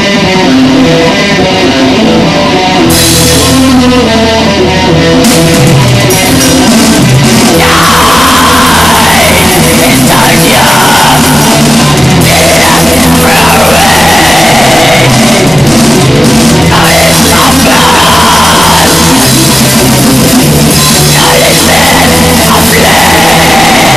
Die!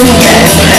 Thank